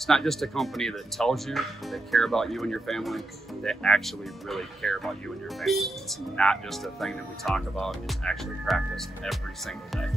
It's not just a company that tells you they care about you and your family, they actually really care about you and your family. It's not just a thing that we talk about, it's actually practiced every single day.